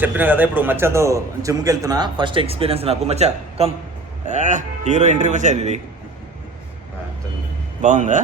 చెప్పిన కదా ఇప్పుడు మచ్చతో జిమ్కి వెళ్తున్నా ఫస్ట్ ఎక్స్పీరియన్స్ నాకు. మచ్చ కమ్ హీరో ఎంట్రీ మచ్చా ఇది. బాగుందా?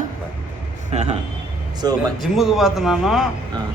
సో జిమ్కి పోతున్నాను.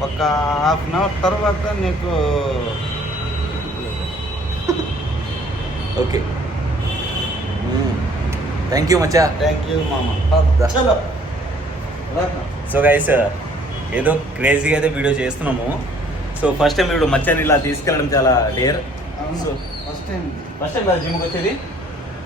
ఒక హాఫ్ అన్ అవర్ తర్వాత నీకు ఓకే. థ్యాంక్ యూ మచ్చా. థ్యాంక్ యూ మామ. సో గైస్ ఏదో క్రేజీగా అయితే వీడియో చేస్తున్నాము. సో ఫస్ట్ టైం ఇప్పుడు మచ్చని ఇలా తీసుకెళ్ళడం చాలా dare. So first time first time కదా జిమ్కి వచ్చేది?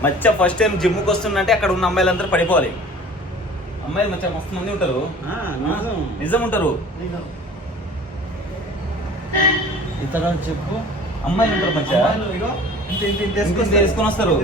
మచ్చ ఫస్ట్ టైం జిమ్కి వస్తుందంటే అక్కడ ఉన్న అమ్మాయిలందరూ పడిపోవాలి. అమ్మాయిలు మచ్చ మస్తు మంది ఉంటారు. నిజం. ఉంటారు. ఇతర చెప్పు. అమ్మాయిలు ఉంటారు ఇంత వేసుకొని వస్తారు.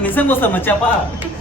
నిజంగా వస్తారు మచ్చప్ప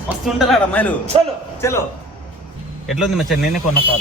మస్తు ఉంటారు అమ్మాయిలు. చలో. చలో. ఎట్లుంది మచ్చ? నేనే కొన్న కారు